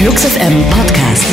Flux FM Podcast.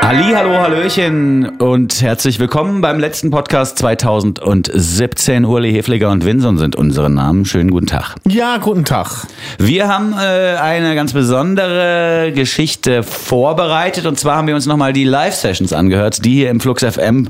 Ali, hallo, hallöchen und herzlich willkommen beim letzten Podcast 2017. Urli Hefliger und Winson sind unsere Namen. Schönen guten Tag. Ja, guten Tag. Wir haben äh, eine ganz besondere Geschichte vorbereitet und zwar haben wir uns nochmal die Live-Sessions angehört, die hier im Flux FM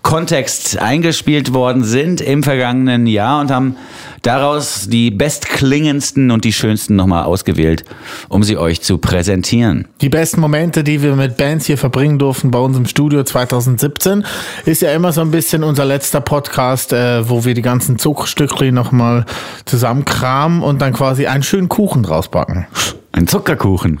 Kontext eingespielt worden sind im vergangenen Jahr und haben daraus die bestklingendsten und die schönsten nochmal ausgewählt, um sie euch zu präsentieren. Die besten Momente, die wir mit Bands hier verbringen durften bei uns im Studio 2017, ist ja immer so ein bisschen unser letzter Podcast, äh, wo wir die ganzen Zuckerstückchen nochmal zusammenkramen und dann quasi einen schönen Kuchen draus backen. Ein Zuckerkuchen.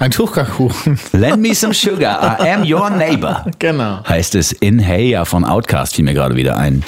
Ein Zuckerkuchen. Lend me some sugar, I am your neighbor. Genau. Heißt es in Hey ja von Outcast, fiel mir gerade wieder ein.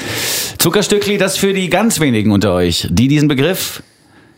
Zuckerstückli, das für die ganz wenigen unter euch, die diesen Begriff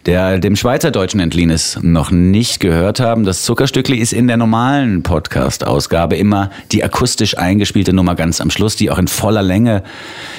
der dem Schweizerdeutschen entliehen ist, noch nicht gehört haben. Das Zuckerstückli ist in der normalen Podcast-Ausgabe immer die akustisch eingespielte Nummer ganz am Schluss, die auch in voller Länge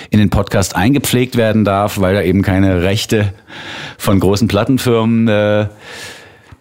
in den Podcast eingepflegt werden darf, weil da eben keine Rechte von großen Plattenfirmen äh,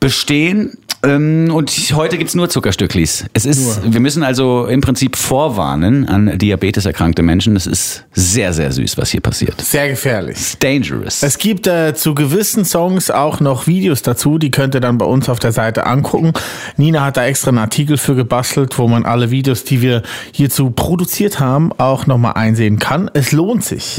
bestehen. Ähm, und heute gibt's nur Zuckerstücklis. Es ist, wir müssen also im Prinzip vorwarnen an Diabetes erkrankte Menschen. Es ist sehr, sehr süß, was hier passiert. Sehr gefährlich. It's dangerous. Es gibt äh, zu gewissen Songs auch noch Videos dazu, die könnt ihr dann bei uns auf der Seite angucken. Nina hat da extra einen Artikel für gebastelt, wo man alle Videos, die wir hierzu produziert haben, auch nochmal einsehen kann. Es lohnt sich.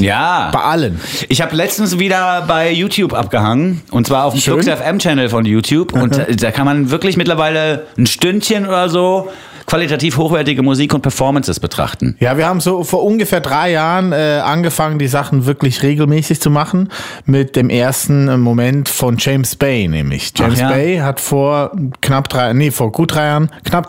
ja. Bei allen. Ich habe letztens wieder bei YouTube abgehangen und zwar auf dem Schön. FM Channel von YouTube und äh, da kann man wirklich mittlerweile ein Stündchen oder so qualitativ hochwertige Musik und Performances betrachten. Ja, wir haben so vor ungefähr drei Jahren äh, angefangen, die Sachen wirklich regelmäßig zu machen. Mit dem ersten äh, Moment von James Bay, nämlich. James ja. Bay hat vor knapp drei, nee, vor gut drei Jahren, knapp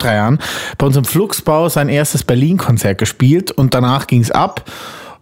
drei Jahren bei uns im Fluxbau sein erstes Berlin-Konzert gespielt und danach ging's ab.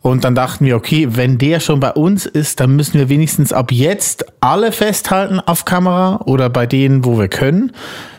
Und dann dachten wir, okay, wenn der schon bei uns ist, dann müssen wir wenigstens ab jetzt alle festhalten auf Kamera oder bei denen, wo wir können.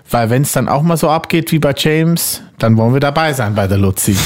Weil wenn es dann auch mal so abgeht wie bei James, dann wollen wir dabei sein bei der Luzi.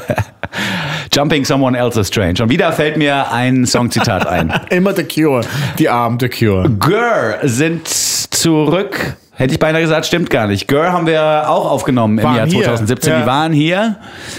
Jumping Someone Else's Train. Schon wieder fällt mir ein Songzitat ein. Immer The Cure, die armen The Cure. Gör sind zurück. Hätte ich beinahe gesagt, stimmt gar nicht. Gör haben wir auch aufgenommen im Waren Jahr hier, 2017. ja. Die waren hier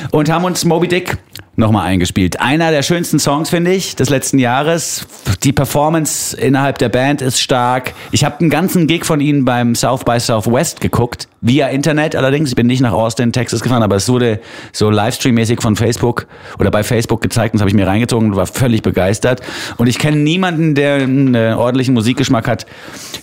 und haben uns Moby Dick nochmal eingespielt. Einer der schönsten Songs, finde ich, des letzten Jahres. Die Performance innerhalb der Band ist stark. Ich habe einen ganzen Gig von ihnen beim South by Southwest geguckt. Via Internet allerdings. Ich bin nicht nach Austin, Texas gefahren, aber es wurde so Livestream-mäßig von Facebook oder bei Facebook gezeigt und das habe ich mir reingezogen und war völlig begeistert. Und ich kenne niemanden, der einen äh, ordentlichen Musikgeschmack hat,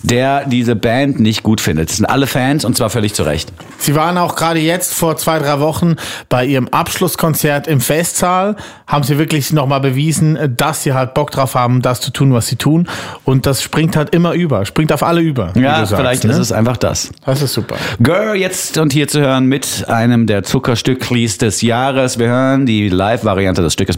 der diese Band nicht gut findet. Das sind alle Fans und zwar völlig zu Recht. Sie waren auch gerade jetzt vor zwei, drei Wochen bei ihrem Abschlusskonzert im Festsaal, haben sie wirklich nochmal bewiesen, dass sie halt Bock drauf haben, das zu tun, was sie tun. Und das springt halt immer über, springt auf alle über. Ja, sagst, vielleicht ne? ist es einfach das. Das ist super. Girl jetzt und hier zu hören mit einem der Zuckerstücklis des Jahres. Wir hören die Live-Variante des Stückes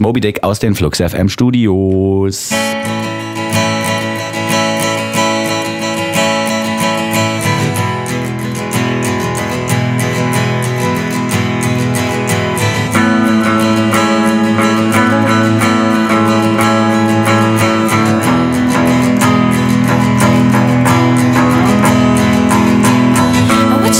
Moby Dick aus den Flux FM Studios.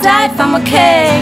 I don't die if I'm okay.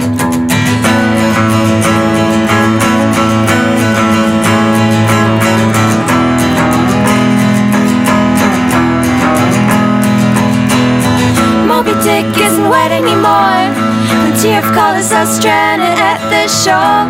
Moby Dick isn't wet anymore. Plenty of colors are stranded at the shore.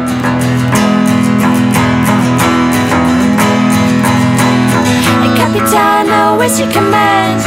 Hey, Capitano, where's your command?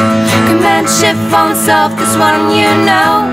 Command ship phones off, this one you know.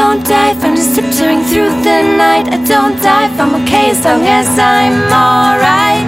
Don't don't die from just tiptoeing through the night. I don't die I'm okay as long as I'm alright.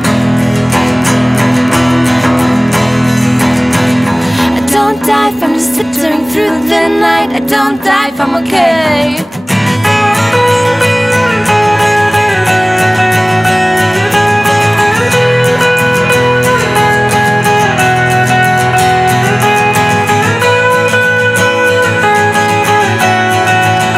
I don't die from just tiptoeing through the night. I don't die I'm okay.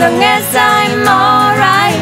Long as I'm alright.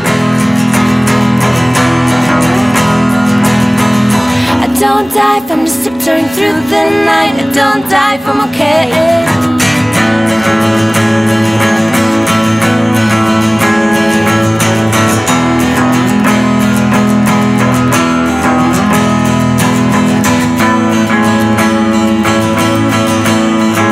I don't die I'm just tiptoeing through the night. I don't die I'm okay.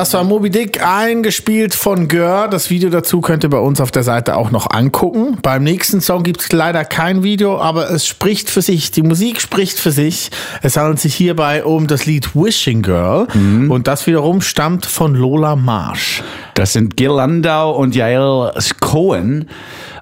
Das war Moby Dick, eingespielt von Gör. Das Video dazu könnt ihr bei uns auf der Seite auch noch angucken. Beim nächsten Song gibt es leider kein Video, aber es spricht für sich. Die Musik spricht für sich. Es handelt sich hierbei um das Lied Wishing Girl. Und das wiederum stammt von Lola Marsh. Das sind Gil Landau und Yael Cohen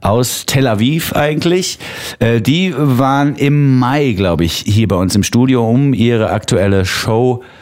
aus Tel Aviv eigentlich. Äh, Die waren im Mai, glaube ich, hier bei uns im Studio, um ihre aktuelle Show zu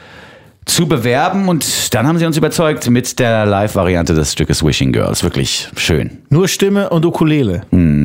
bewerben und dann haben sie uns überzeugt mit der Live-Variante des Stückes Wishing Girls. Wirklich schön. Nur Stimme und Ukulele.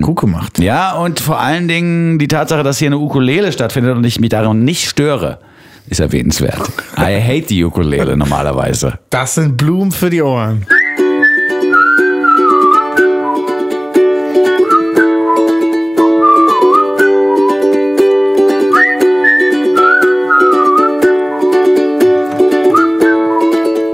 Gut gemacht. Ja, und vor allen Dingen die Tatsache, dass hier eine Ukulele stattfindet und ich mich daran nicht störe, ist erwähnenswert. I hate die Ukulele normalerweise. Das sind Blumen für die Ohren.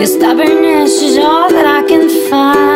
Your stubbornness is all that I can find.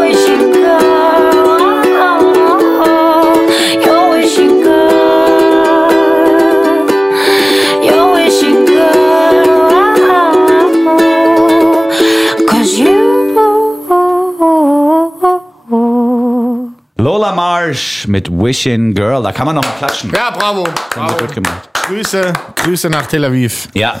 Marsh mit Wishing Girl. Da kann man noch mal klatschen. Ja, bravo. Haben sie gut gemacht. Grüße, Grüße nach Tel Aviv. Ja.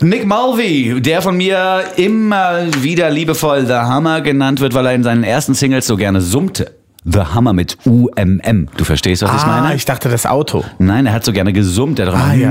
Nick Mulvey, der von mir immer wieder liebevoll The Hammer genannt wird, weil er in seinen ersten Singles so gerne summte. The Hammer mit UMM. Du verstehst, was ich Ah, meine? ich dachte das Auto. Nein, er hat so gerne gesummt. Er Ah, ja,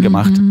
gemacht.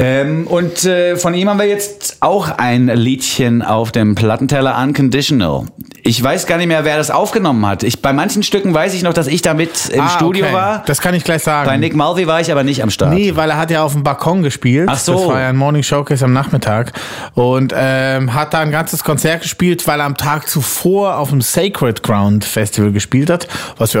Ähm, und äh, von ihm haben wir jetzt auch ein Liedchen auf dem Plattenteller Unconditional. Ich weiß gar nicht mehr, wer das aufgenommen hat. Ich, bei manchen Stücken weiß ich noch, dass ich damit im Ah, Studio okay. war. Das kann ich gleich sagen. Bei Nick Mulvey war ich aber nicht am Start. Nee, weil er hat ja auf dem Balkon gespielt. Ach so. Das war ja ein Morning Showcase am Nachmittag. Und ähm, hat da ein ganzes Konzert gespielt, weil er am Tag zuvor auf dem Sacred Ground Festival gespielt hat, was wir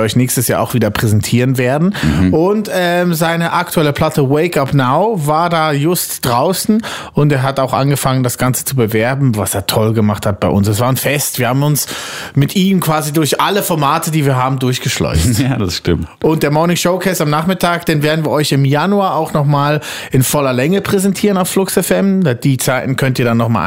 euch nächstes Jahr auch wieder präsentieren werden. Mhm. Und ähm, seine aktuelle Platte Wake Up Now war da just draußen und er hat auch angefangen, das Ganze zu bewerben, was er toll gemacht hat bei uns. Es war ein Fest. Wir haben uns mit ihm quasi durch alle Formate, die wir haben, durchgeschleust. Ja, das stimmt. Und der Morning Showcase am Nachmittag, den werden wir euch im Januar auch nochmal in voller Länge präsentieren auf Flux FM. Die Zeiten könnt ihr dann nochmal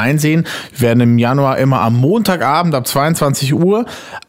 einsehen. Wir werden im Januar immer am Montagabend ab 22 Uhr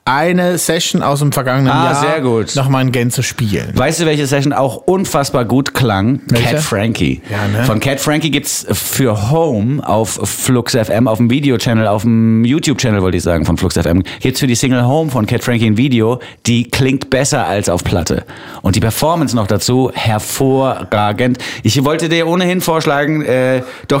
eine Session aus dem vergangenen Ah, Jahr sehr gut. nochmal in Gänze spielen. Weißt du, welche Session auch unfassbar gut klang? Welche? Cat Frankie. Ja, ne? Von Cat Frankie gibt's für Home auf Flux FM, auf dem Video-Channel, auf dem YouTube-Channel, wollte ich sagen, von Flux FM, gibt's für die Single Home von Cat Frankie ein Video, die klingt besser als auf Platte. Und die Performance noch dazu, hervorragend. Ich wollte dir ohnehin vorschlagen, äh, doch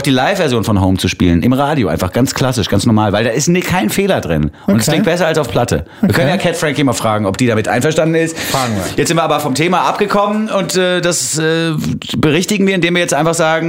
die Live-Version von Home zu spielen, im Radio, einfach ganz klassisch, ganz normal, weil da ist ni- kein Fehler drin. Und es Okay. klingt besser als auf Platte. Wir können ja Cat Frankie mal fragen, ob die damit einverstanden ist. Fragen wir. Jetzt sind wir aber vom Thema abgekommen und äh, das äh, berichtigen wir, indem wir jetzt einfach sagen.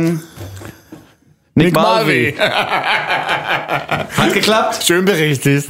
Nick, Mulvey. Hat geklappt? Schön berichtigt.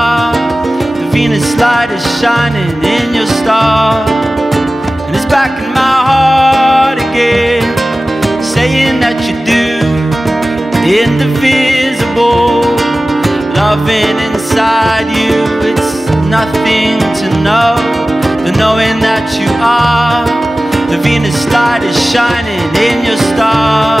Venus light is shining in your star.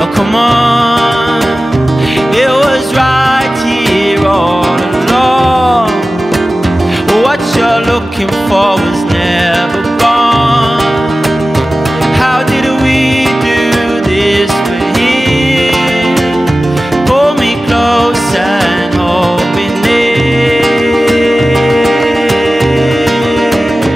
Oh, come on, it was right here all along. What you're looking for was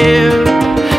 your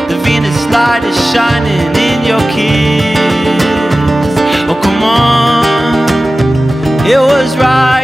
the Venus light is shining in your kiss. Oh, come on. It was right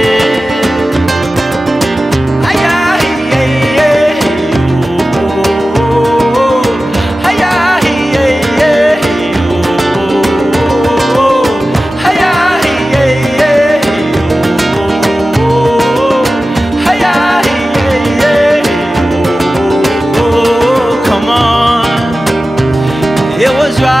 was right.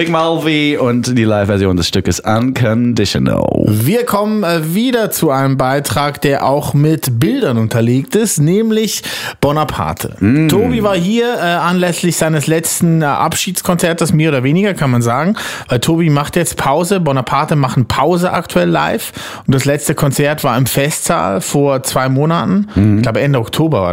Nick Mulvey und die Live-Version des Stückes Unconditional. Wir kommen äh, wieder zu einem Beitrag, der auch mit Bildern unterlegt ist, nämlich Bonaparte. Mm. Tobi war hier äh, anlässlich seines letzten äh, Abschiedskonzertes, mehr oder weniger kann man sagen, weil Tobi macht jetzt Pause, Bonaparte machen Pause aktuell live und das letzte Konzert war im Festsaal vor zwei Monaten, ich glaube Ende Oktober war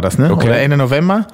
das, ne? Mm. Okay. Oder Ende November.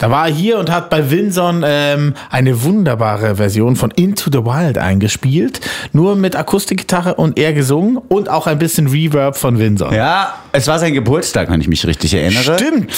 Da war er hier und hat bei Winson ähm, eine wunderbare Version von Into the Wild eingespielt. Nur mit Akustikgitarre und er gesungen und auch ein bisschen Reverb von Winson. Ja, es war sein Geburtstag, wenn ich mich richtig erinnere. Stimmt.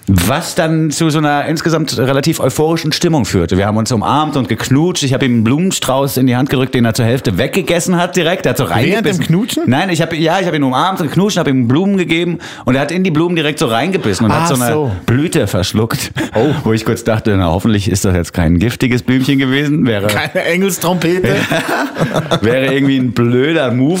Was dann zu so einer insgesamt relativ euphorischen Stimmung führte. Wir haben uns umarmt und geknutscht. Ich habe ihm einen Blumenstrauß in die Hand gerückt, den er zur Hälfte weggegessen hat direkt. Er hat so reingebissen. dem Knutschen? Nein, ich habe ja, ich habe ihn umarmt und geknutscht, habe ihm Blumen gegeben und er hat in die Blumen direkt so reingebissen und Ah, hat so eine so. Blüte verschluckt. Oh. Wo ich kurz dachte, na hoffentlich ist das jetzt kein giftiges Blümchen gewesen. Wäre Keine Engelstrompete. wäre irgendwie ein blöder Move,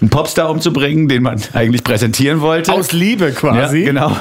einen Popstar umzubringen, den man eigentlich präsentieren wollte. Aus Liebe Ja, quasi. genau.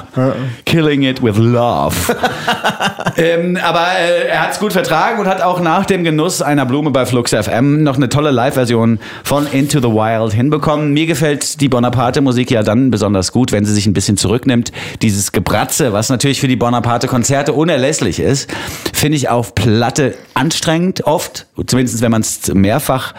Killing it with love. ähm, aber äh, er hat es gut vertragen und hat auch nach dem Genuss einer Blume bei Flux FM noch eine tolle Live-Version von Into the Wild hinbekommen. Mir gefällt die Bonaparte-Musik ja dann besonders gut, wenn sie sich ein bisschen zurücknimmt. Dieses Gebratze, was natürlich für die Bonaparte-Konzerte unerlässlich ist, finde ich auf Platte anstrengend oft, zumindest wenn man es mehrfach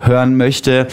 hören möchte.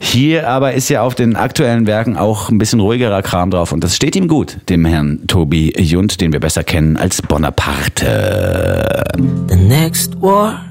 Hier aber ist ja auf den aktuellen Werken auch ein bisschen ruhigerer Kram drauf und das steht ihm gut, dem Herrn Tobi Jund, den wir besser kennen als Bonaparte. The next war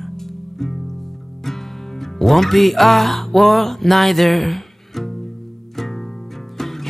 won't be our war neither.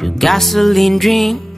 Your gasoline dreams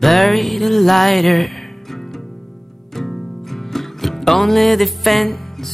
buried a lighter. The only defense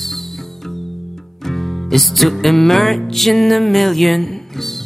is to emerge in the millions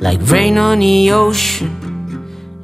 like rain on the ocean.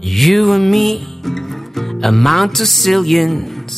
You and me amount to zillions.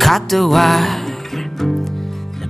Cut the wire,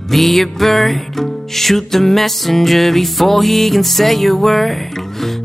be a bird, shoot the messenger before he can say a word.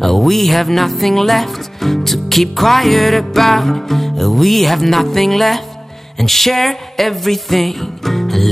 Uh, We have nothing left to keep quiet about. Uh, We have nothing left and share everything.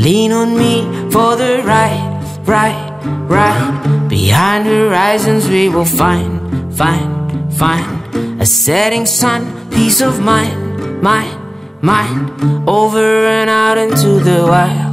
Lean on me for the right, right, right. Behind horizons we will find, find, find a setting sun, peace of mind, mind, mind. Over and out into the wild.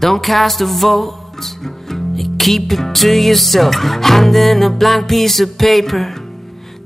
Don't cast a vote. And keep it to yourself. Hand in a blank piece of paper.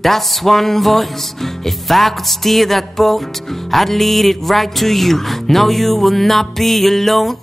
That's one voice. If I could steer that boat, I'd lead it right to you. No, you will not be alone.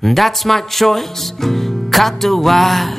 And that's my choice. Cut the wire.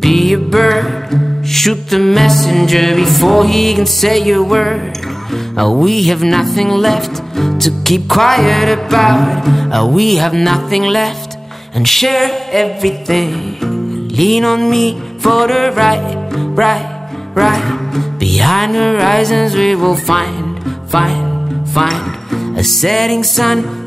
Be a bird. Shoot the messenger before he can say a word. Uh, we have nothing left to keep quiet about. Uh, we have nothing left and share everything. Lean on me for the right, right, right. Behind horizons we will find, find, find a setting sun,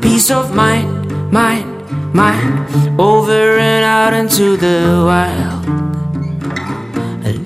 peace of mind, mind, mind. Over and out into the wild.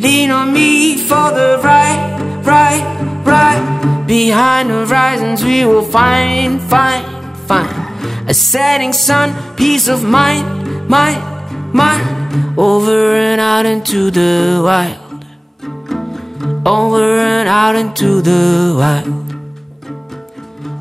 Lean on me for the right, right. Behind the horizons we will find, find, find a setting sun, peace of mind, mind, mind. Over and out into the wild. Over and out into the wild.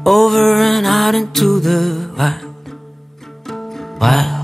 Over and out into the wild. Wild.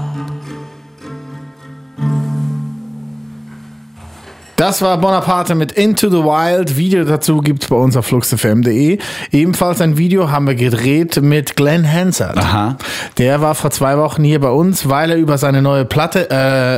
Das war Bonaparte mit Into the Wild. Video dazu gibt's bei uns auf fluxfm.de. Ebenfalls ein Video haben wir gedreht mit Glenn Hansard. Aha. Der war vor zwei Wochen hier bei uns, weil er über seine neue Platte äh,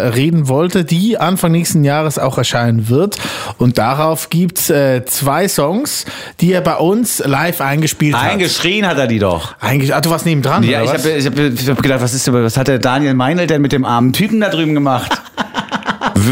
reden wollte, die Anfang nächsten Jahres auch erscheinen wird. Und darauf gibt's äh, zwei Songs, die er bei uns live eingespielt hat. Eingeschrien hat er die doch. Eingesch ah, du warst nebendran, Ja, ich habe hab, hab gedacht, was ist was hat der Daniel Meinl denn mit dem armen Typen da drüben gemacht?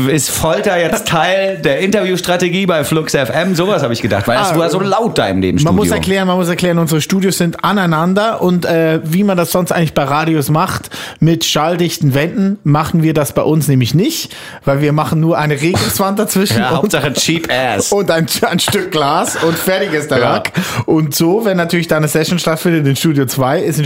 Ist Folter jetzt Teil der Interviewstrategie bei Flux FM? Sowas habe ich gedacht, weil es Ah, war so laut da im Nebenstudio. Man muss erklären, man muss erklären, unsere Studios sind aneinander und äh, wie man das sonst eigentlich bei Radios macht, mit schalldichten Wänden, machen wir das bei uns nämlich nicht, weil wir machen nur eine Regungswand dazwischen Ja, und, Hauptsache Cheap Ass. und ein, ein Stück Glas und fertig ist der Ja. Lack. Und so, wenn natürlich da eine Session stattfindet in Studio 2, ist in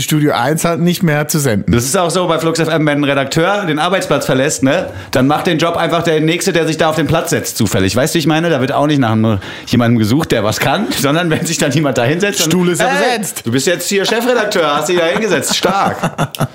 Studio 1 halt nicht mehr zu senden. Das ist auch so bei Flux FM, wenn ein Redakteur den Arbeitsplatz verlässt, ne, dann macht den Job einfach der Nächste, der sich da auf den Platz setzt, zufällig. Weißt du, ich meine? Da wird auch nicht nach jemandem gesucht, der was kann, sondern wenn sich dann jemand da hinsetzt. Stuhl ist ja Hey, besetzt. Du bist jetzt hier Chefredakteur, hast dich da hingesetzt. Stark.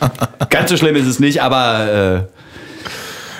Ganz so schlimm ist es nicht, aber äh,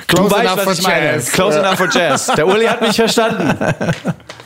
Close weißt, enough for jazz. Close enough for Jazz. Der Uli hat mich verstanden.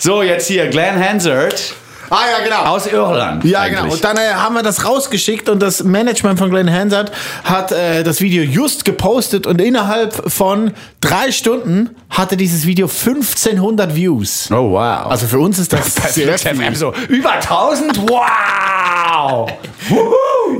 So, jetzt hier Glenn Hansard Ah ja, genau. aus Irland. Ja, eigentlich. genau. Und dann äh, haben wir das rausgeschickt und das Management von Glenn Hansard hat äh, das Video just gepostet und innerhalb von drei Stunden hatte dieses Video 1500 Views. Oh, wow. Also für uns ist das sehr Flux FM so über 1000? Wow!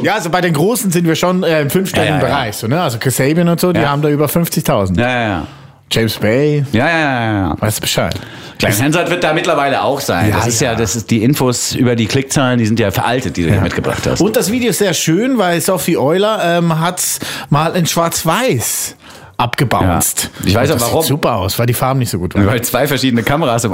Ja, also bei den Großen sind wir schon äh, im fünfstelligen Ja, ja, ja. Bereich. So, ne? Also Kasabian und so, die Ja. haben da über 50.000. Ja, ja, ja. James Bay, Ja, ja, ja, ja. weißt du Bescheid. Klein Hansard wird da mittlerweile auch sein. Ja, das ist ja. ja. das ist die Infos über die Klickzahlen, die sind ja veraltet, die du hier mitgebracht hast. Und das Video ist sehr schön, weil Sophie Euler ähm, hat's mal in Schwarz-Weiß abgebounced. Ja. Ich weiß Und auch warum. Sieht super aus, weil die Farben nicht so gut waren. Weil zwei verschiedene Kameras im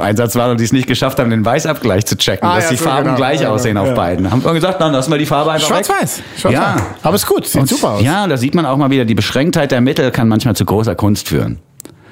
Einsatz waren und die es nicht geschafft haben, den Weißabgleich zu checken, Ah, dass ja, die so Farben genau. gleich Ja, aussehen ja, auf ja. beiden. Haben wir gesagt, dann lassen wir die Farbe einfach. Schwarz-Weiß. Schwarz Ja. Aber ist gut, sieht Und- super aus. Ja, da sieht man auch mal wieder, die Beschränktheit der Mittel kann manchmal zu großer Kunst führen.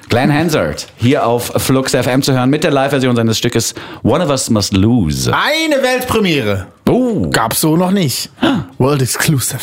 Glenn Hansard, hier auf Flux FM zu hören mit der Live-Version seines Stückes One of Us Must Lose. Eine Weltpremiere. Oh, Gab's so noch nicht. World Exclusive.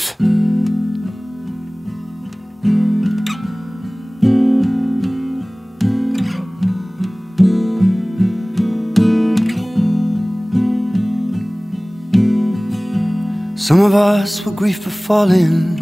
Some of us were grief for falling.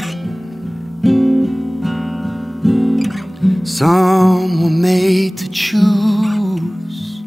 Some were made to choose.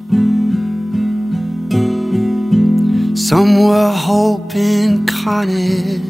Some were hope incarnate.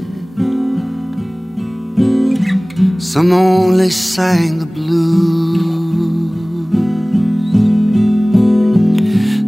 Some only sang the blues.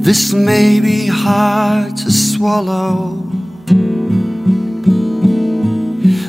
This may be hard to swallow.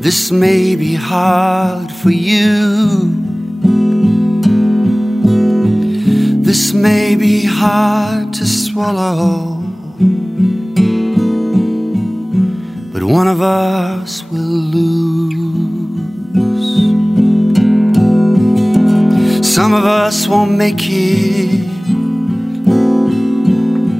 This may be hard for you. This may be hard to swallow. But one of us will lose. Some of us won't make it.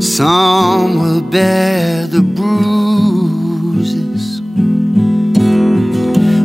Some will bear the bruises.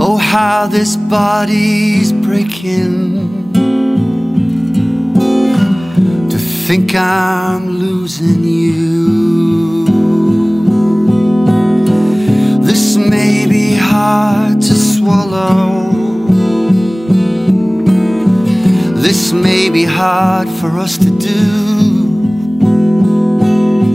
Oh, how this body's breaking. Think I'm losing you. This may be hard to swallow. This may be hard for us to do.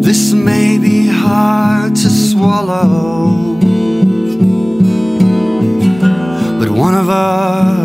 This may be hard to swallow, but one of us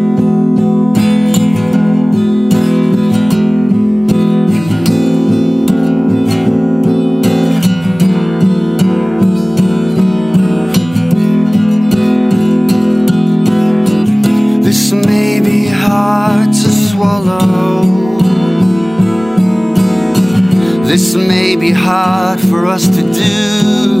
hard for us to do.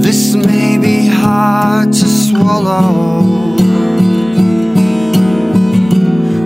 This may be hard to swallow.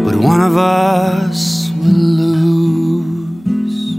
But one of us will lose.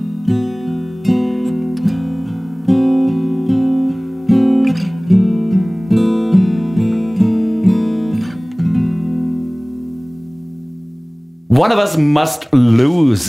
One of Us Must Lose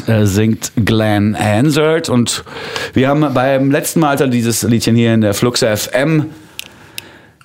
äh, singt Glenn Hansard und wir haben beim letzten Mal, als er dieses Liedchen hier in der Flux FM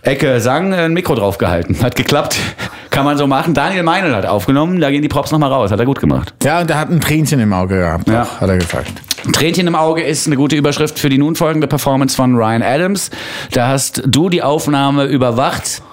Ecke sang, ein Mikro draufgehalten. Hat geklappt. Kann man so machen. Daniel Meinl hat aufgenommen, da gehen die Props nochmal raus. Hat er gut gemacht. Ja, und er hat ein Tränchen im Auge gehabt, Ja. hat er gesagt. Tränchen im Auge ist eine gute Überschrift für die nun folgende Performance von Ryan Adams. Da hast du die Aufnahme überwacht.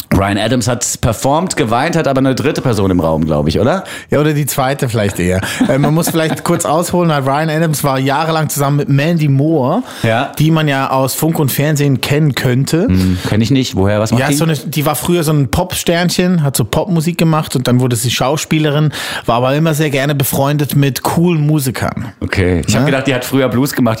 Ryan Adams hat performt, geweint, hat aber eine dritte Person im Raum, glaube ich, oder? Ja, oder die zweite vielleicht eher. äh, man muss vielleicht kurz ausholen, weil Ryan Adams war jahrelang zusammen mit Mandy Moore, Ja. die man ja aus Funk und Fernsehen kennen könnte. Hm, kenn ich nicht. Woher, was macht Ja, die? so eine, die war früher so ein Popsternchen, hat so Popmusik gemacht und dann wurde sie Schauspielerin, war aber immer sehr gerne befreundet mit coolen Musikern. okay. Ich habe gedacht, die hat früher Blues gemacht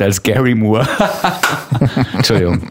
als Gary Moore. Entschuldigung.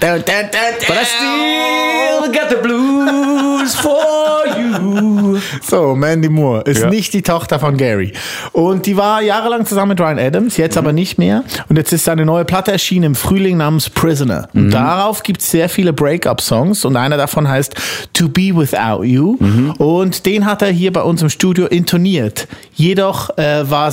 But I still got the blue. Blues for you. So, Mandy Moore ist Ja. nicht die Tochter von Gary. Und die war jahrelang zusammen mit Ryan Adams, jetzt aber nicht mehr. Und jetzt ist eine neue Platte erschienen im Frühling namens Prisoner. Und darauf gibt es sehr viele Break-up-Songs und einer davon heißt To Be Without You. Und den hat er hier bei uns im Studio intoniert. Jedoch äh, war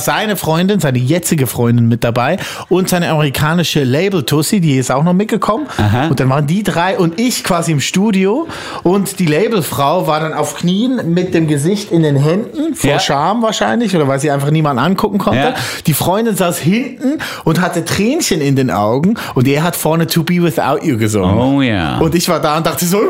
seine Freundin, seine jetzige Freundin mit dabei und seine amerikanische Label-Tussi, die ist auch noch mitgekommen. Und dann waren die drei und ich quasi im Studio und die Labelfrau war dann auf Knien mit dem Gesicht in den Händen, vor Ja. Scham wahrscheinlich oder weil sie einfach niemanden angucken konnte. Ja. Die Freundin saß hinten und hatte Tränchen in den Augen und er hat vorne To Be Without You gesungen. Oh ja. Und ich war da und dachte so, Ryan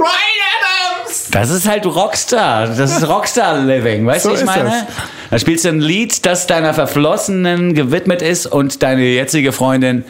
Adams! Das ist halt Rockstar. Das ist Rockstar-Living. Weißt du, So was ich meine? es. Da spielst du ein Lied, das deiner Verflossenen gewidmet ist und deine jetzige Freundin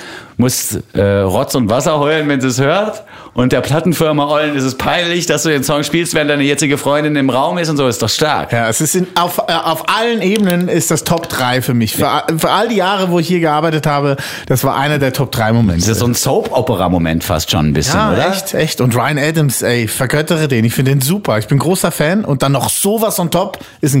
muss äh, Rotz und Wasser heulen, wenn sie es hört. Und der Plattenfirma Ollen ist es peinlich, dass du den Song spielst, während deine jetzige Freundin im Raum ist und so. Ist doch stark. Ja, es ist in, auf, äh, auf allen Ebenen ist das Top 3 für mich. Für, für all die Jahre, wo ich hier gearbeitet habe, das war einer der Top 3 Momente. Das ist so ein Soap-Opera-Moment fast schon ein bisschen, ja, oder? echt, echt. Und Ryan Adams, ey, vergöttere den. Ich finde den super. Ich bin großer Fan. Und dann noch sowas on top ist ein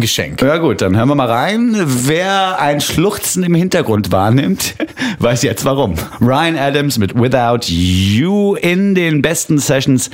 Geschenk. Ja gut, dann hören wir mal rein. Wer ein Schluchzen im Hintergrund wahrnimmt, weiß jetzt warum. Ryan Adams mit Without You in den besten Sessions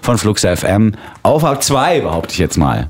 von Flux FM. Auf Haupt 2 behaupte ich jetzt mal.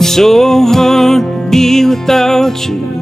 so hard to be without you.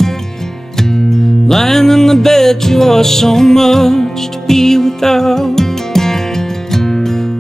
Lying in the bed, you are so much to be without.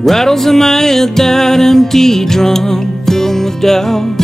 Rattles in my head, that empty drum filled with doubt.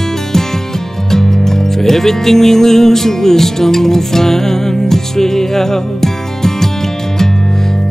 For everything we lose, the wisdom will find its way out.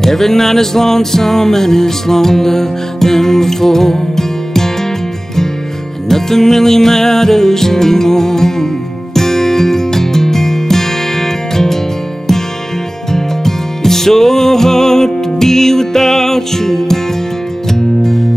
Every night is lonesome and it's longer than before. And nothing really matters anymore. So hard to be without you.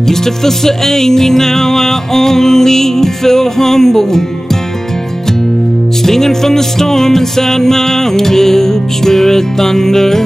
Used to feel so angry, now I only feel humble. Stinging from the storm inside my ribs where it thunders.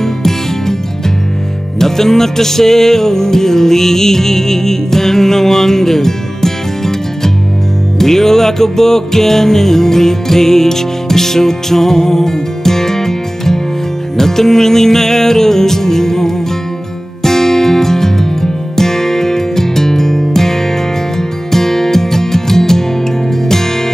Nothing left to say or believe, and no wonder. We're like a book, and every page is so torn. Nothing really matters anymore.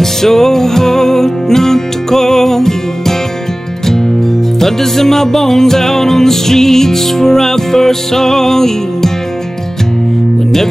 It's so hard not to call you. Thunders in my bones out on the streets where I first saw you.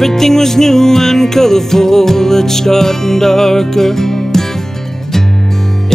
Everything was new and colorful, it's gotten darker.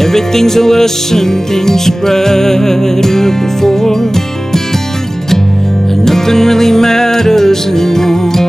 Everything's a lesson, things brighter before. And nothing really matters anymore.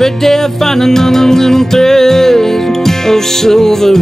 Every day I find another little thread of silver.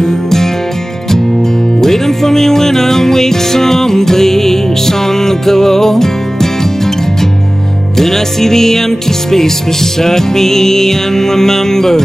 Waiting for me when I wake someplace on the pillow. Then I see the empty space beside me and remember.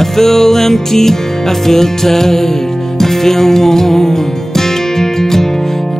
I feel empty, I feel tired, I feel warm.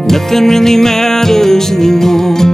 nothing really matters anymore.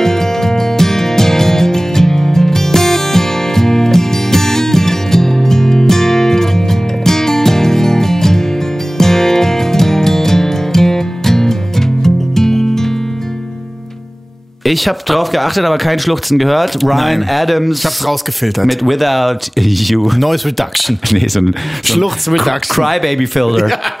Ich habe drauf geachtet, aber kein Schluchzen gehört. Ryan Nein. Adams Ich hab's rausgefiltert. mit Without You. Noise Reduction. Nee, so ein, so ein Schluchz Reduction. Crybaby Filter.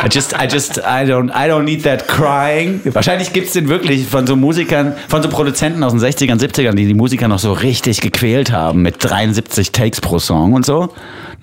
I just, I just, I don't, I don't need that crying. Wahrscheinlich gibt's den wirklich von so Musikern, von so Produzenten aus den 60ern, 70ern, die die Musiker noch so richtig gequält haben mit 73 Takes pro Song und so. Und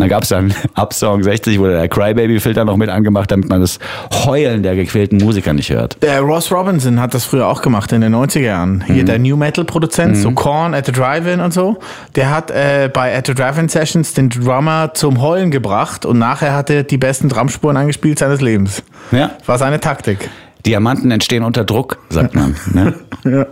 dann gab's dann ab Song 60 wurde der Crybaby Filter noch mit angemacht, damit man das Heulen der gequälten Musiker nicht hört. Der Ross Robinson hat das früher auch gemacht in den 90er Jahren. Hier Mhm. der New Metal Produzent, so Korn at the Drive-In und so. Der hat äh, bei at the Drive-In Sessions den Drummer zum Heulen gebracht und nachher hat er die besten Drumspuren eingespielt seines Lebens. Ja. War seine Taktik. Diamanten entstehen unter Druck, sagt man. Ne?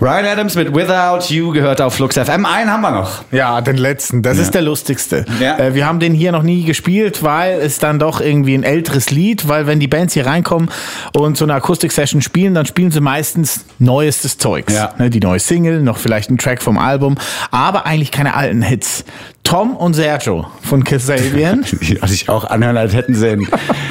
Ryan Adams mit Without You gehört auf Flux FM. Einen haben wir noch. Ja, den letzten. Das ist der lustigste. Ja. Äh, wir haben den hier noch nie gespielt, weil es dann doch irgendwie ein älteres Lied, weil wenn die Bands hier reinkommen und so eine Akustik-Session spielen, dann spielen sie meistens neuestes Zeugs. Ja. Ne, die neue Single, noch vielleicht ein Track vom Album, aber eigentlich keine alten Hits. Tom und Sergio von Kasabian. Die sich auch anhören, als hätten sie in,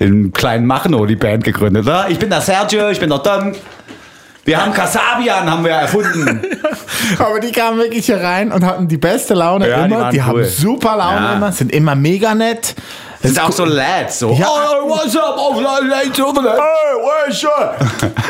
in kleinen Machno die Band gegründet. Ja, ich bin der Sergio, ich bin der Tom. Wir haben Kasabian, haben wir erfunden. Aber die kamen wirklich hier rein und hatten die beste Laune Ja, die immer. Die, cool. haben super Laune Ja. immer, sind immer mega nett. Das sind auch so Lads, so. Ja. Oh, what's up? Oh, lads over there. Hey, where's your-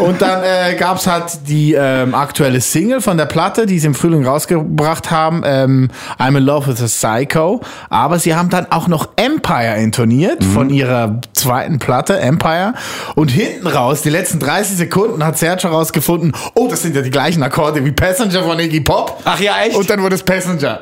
Und dann äh, gab es halt die ähm, aktuelle Single von der Platte, die sie im Frühling rausgebracht haben, ähm, I'm in Love with a Psycho. Aber sie haben dann auch noch Empire intoniert von ihrer zweiten Platte, Empire. Und hinten raus, die letzten 30 Sekunden, hat Sergio rausgefunden, oh, das sind ja die gleichen Akkorde wie Passenger von Iggy Pop. Ach ja, echt? Und dann wurde es Passenger.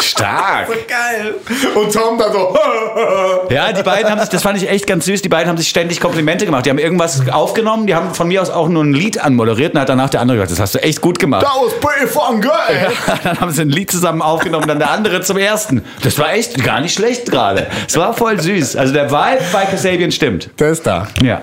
Stark. Geil. Und Tom dann so, Ja, die beiden haben sich, das fand ich echt ganz süß, die beiden haben sich ständig Komplimente gemacht. Die haben irgendwas aufgenommen, die haben von mir aus auch nur ein Lied anmoderiert und hat danach der andere gesagt, das hast du echt gut gemacht. that was pretty fun, geil. dann haben sie ein Lied zusammen aufgenommen, dann der andere zum ersten. Das war echt gar nicht schlecht gerade. Es war voll süß. Also der Vibe bei Kasabian stimmt. Der ist da. Ja.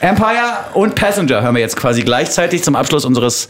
Empire und Passenger hören wir jetzt quasi gleichzeitig zum Abschluss unseres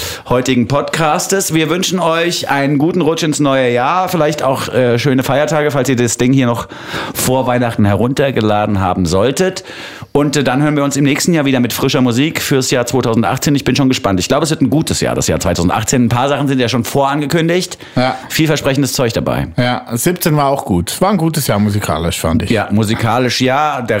heutigen Podcastes. Wir wünschen euch einen guten Rutsch ins neue Jahr, vielleicht auch äh, schöne Feiertage, falls ihr das Ding hier noch vor Weihnachten heruntergeladen haben solltet. Und äh, dann hören wir uns im nächsten Jahr wieder mit frischer Musik fürs Jahr 2018. Ich bin schon gespannt. Ich glaube, es wird ein gutes Jahr, das Jahr 2018. Ein paar Sachen sind ja schon vorangekündigt. Ja. Vielversprechendes Zeug dabei. Ja, 17 war auch gut. War ein gutes Jahr musikalisch, fand ich. Ja, musikalisch ja, der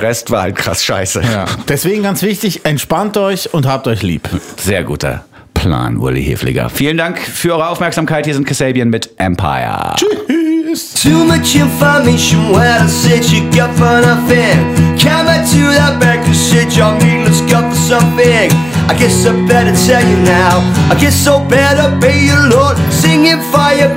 Rest war halt krass scheiße. Ja. Deswegen ganz wichtig, entspannt euch und habt euch lieb. Sehr guter Plan, Uli Hefliger. Vielen Dank für eure Aufmerksamkeit. Hier sind Kasabian mit Empire. Too much information, well, I said you got for nothing. Come back to that back and said your needless got for something. I guess I better tell you now. I guess I better be your lord. Singing fire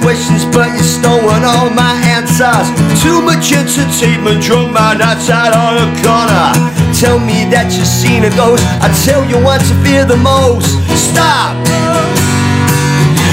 questions, but you're stolen all my answers. Too much entertainment, drunk man outside on a corner. Tell me that you've seen a ghost. I tell you what to fear the most. Stop!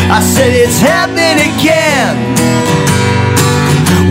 I said it's happening again.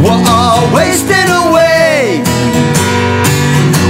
We're all wasting away.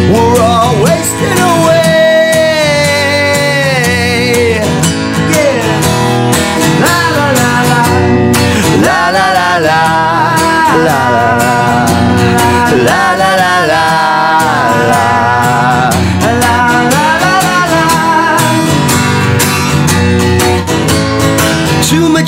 We're all wasting away.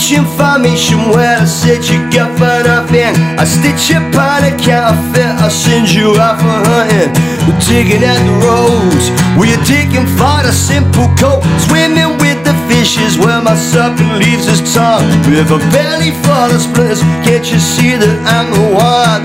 Much information, well, I said you got for nothing. I stitch upon a counterfeit, I'll send you out for hunting. We're digging at the roads, we're digging for the simple coat. Swimming with the fishes, where my serpent leaves his tongue. With a belly full of splinters, can't you see that I'm the one?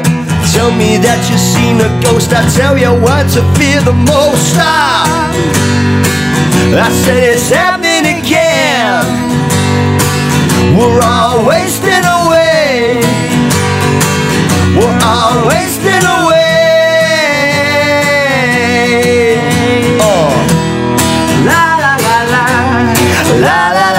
Tell me that you've seen a ghost, I tell you what to fear the most. Stop! I said it's happening again. We're all wasting away. We're all wasting away.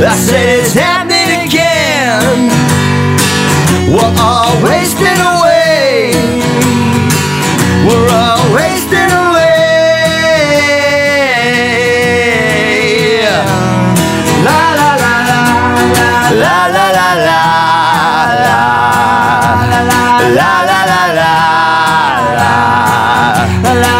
I said it's happening again. We're all wasting away.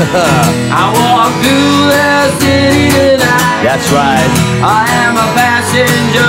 I walk through the city tonight. that's right. I am a passenger.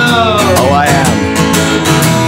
Oh I am.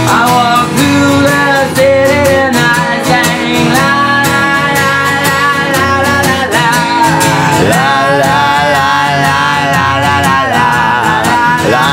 I walk through the city tonight, saying la la la la la la la la. La la la la la la la la la.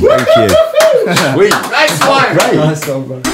Thank you. Sweet. Nice one. Right.